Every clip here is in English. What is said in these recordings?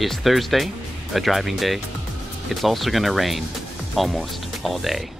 is Thursday, a driving day. It's also gonna rain almost all day.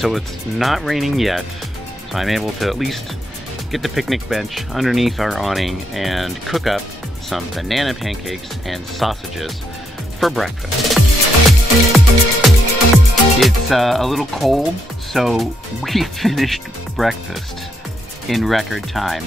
So it's not raining yet, so I'm able to at least get the picnic bench underneath our awning and cook up some banana pancakes and sausages for breakfast. It's uh, a little cold, so we finished breakfast in record time.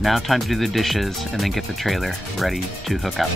Now time to do the dishes and then get the trailer ready to hook up.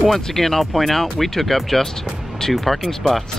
Once again, I'll point out we took up just two parking spots.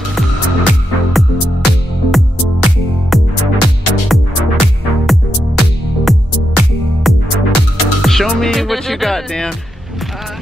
Show me what you got, Dan. Uh.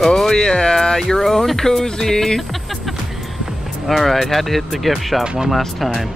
Oh yeah, your own cozy. All right, had to hit the gift shop one last time.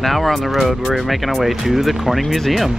Now we're on the road. We're making our way to the Corning Museum.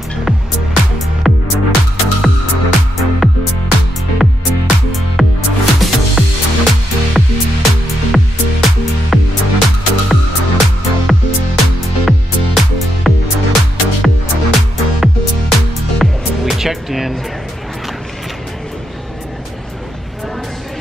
We checked in.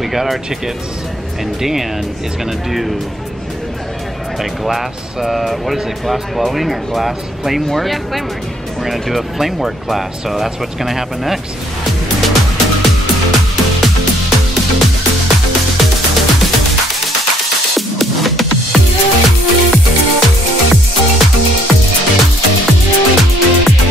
We got our tickets, and Dan is gonna do a glass, uh, what is it, glass blowing or glass flame work? Yeah, flame work. We're gonna do a flame work class, so that's what's gonna happen next.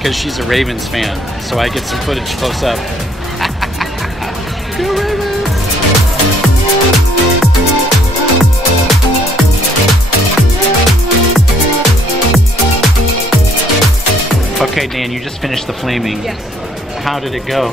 Because she's a Ravens fan, so I get some footage close up. Go Ravens! Okay, Dan, you just finished the flaming. Yes. How did it go?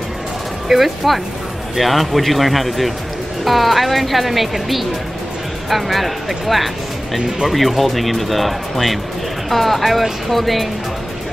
It was fun. Yeah? What'd you learn how to do? Uh, I learned how to make a bead um, out of the glass. And what were you holding into the flame? Uh, I was holding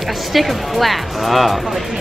a stick of glass. Ah,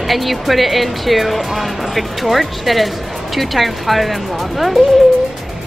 And you put it into um, a big torch that is two times hotter than lava.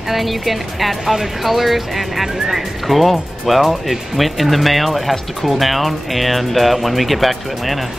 And then you can add other colors and add designs. cool. Well, it went in the mail. It has to cool down. And uh, when we get back to Atlanta,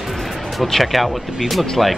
we'll check out what the bead looks like.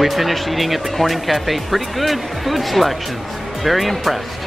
We finished eating at the Corning Cafe. Pretty good food selections. Very impressed.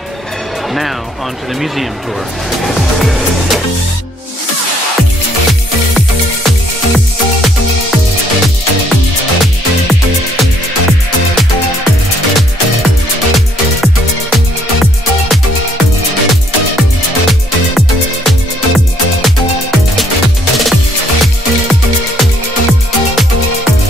Now, on to the museum tour.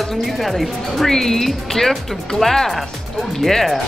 Enthusiasm, you got a free gift of glass. Oh yeah.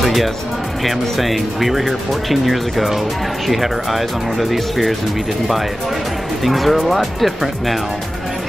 So yes, Pam is saying, we were here 14 years ago. She had her eyes on one of these spheres and we didn't buy it. Things are a lot different now,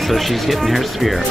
so she's getting her sphere.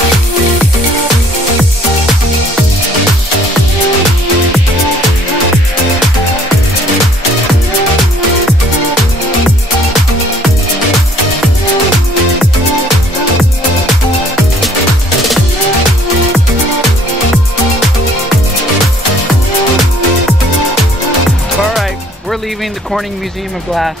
The Corning Museum of Glass.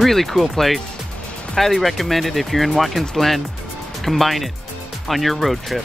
Really cool place. Highly recommend it if you're in Watkins Glen. Combine it on your road trip.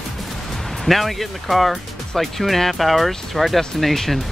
Now we get in the car. It's like two and a half hours to our destination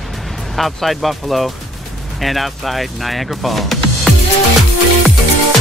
outside Buffalo and outside Niagara Falls.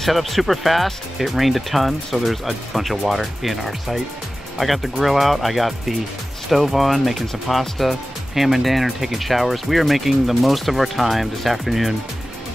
Set up super fast. It rained a ton, so there's a bunch of water in our site. I got the grill out. I got the stove on, making some pasta. Pam and Dan are taking showers. We are making the most of our time this afternoon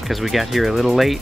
because we got here a little late.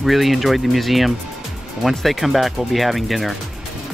Really enjoyed the museum. Once they come back, we'll be having dinner.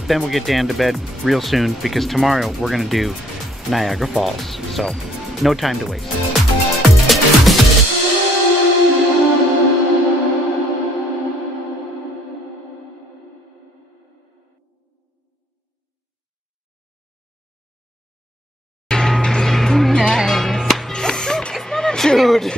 Then we'll get Dan to bed real soon because tomorrow we're gonna do Niagara Falls. So, no time to waste. Dude. dude,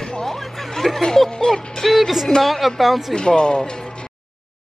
it's not a bouncy ball.